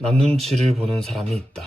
남 눈치를 보는 사람이 있다.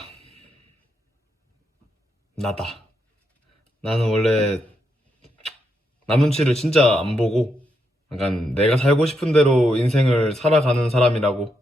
나다. 나는 원래 남 눈치를 진짜 안 보고 약간 내가 살고 싶은 대로 인생을 살아가는 사람이라고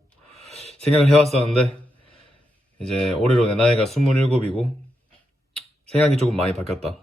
생각을 해왔었는데 이제 올해로 내 나이가 27이고 생각이 조금 많이 바뀌었다.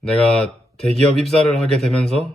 내가 대기업 입사를 하게 되면서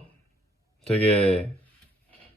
되게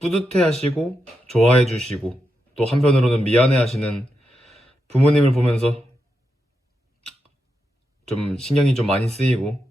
뿌듯해 하시고 좋아해 주시고 또 한편으로는 미안해 하시는 부모님을 보면서 좀 신경이 좀 많이 쓰이고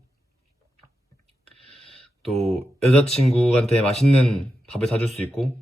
또 여자친구한테 맛있는 밥을 사줄 수 있고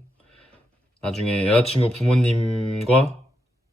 나중에 여자친구 부모님과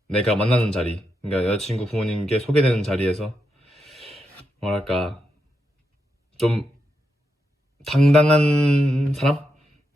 내가 만나는 자리 그러니까 여자친구 부모님께 소개되는 자리에서 뭐랄까 좀 당당한 사람?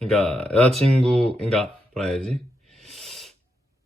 그러니까 여자친구 그러니까 뭐라 해야지?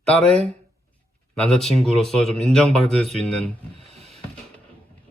딸의 남자친구로서 좀 인정받을 수 있는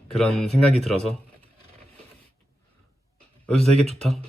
그런 생각이 들어서 여기서 되게 좋다.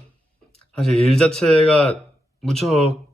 사실 일 자체가 무척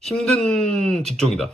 힘든 직종이다.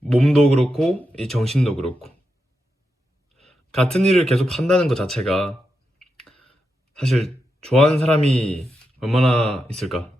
몸도 그렇고 이 정신도 그렇고. 같은 일을 계속 한다는 것 자체가 사실 좋아하는 사람이 얼마나 있을까?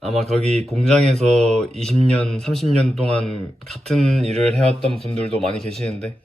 아마 거기 공장에서 20년, 30년 동안 같은 일을 해왔던 분들도 많이 계시는데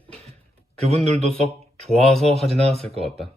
그분들도 썩 좋아서 하진 않았을 것 같다.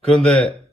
그런데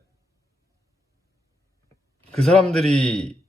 그 사람들이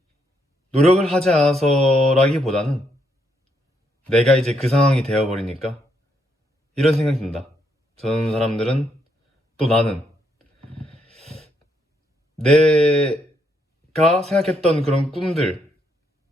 노력을 하지 않아서라기보다는 내가 이제 그 상황이 되어버리니까 이런 생각이 든다. 저런 사람들은 또 나는 내가 생각했던 그런 꿈들,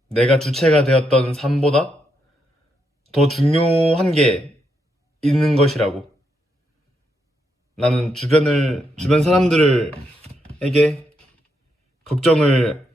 내가 주체가 되었던 삶보다 더 중요한 게 있는 것이라고. 나는 주변을, 주변 사람들에게 걱정을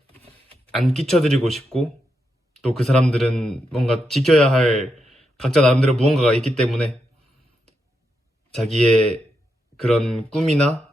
안 끼쳐드리고 싶고, 또 그 사람들은 뭔가 지켜야 할 각자 나름대로 무언가가 있기 때문에 자기의 그런 꿈이나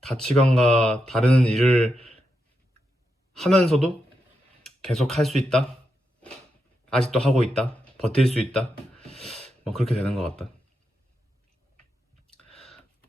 가치관과 다른 일을 하면서도 계속 할 수 있다. 아직도 하고 있다. 버틸 수 있다. 뭐 그렇게 되는 것 같다.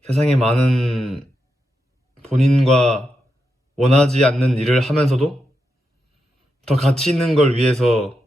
세상에 많은 본인과 원하지 않는 일을 하면서도 더 가치 있는 걸 위해서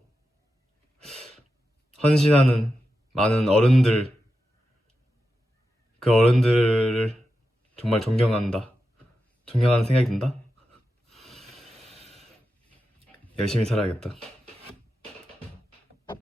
헌신하는 많은 어른들, 그 어른들을 정말 존경한다. 존경하는 생각이 든다. 열심히 살아야겠다.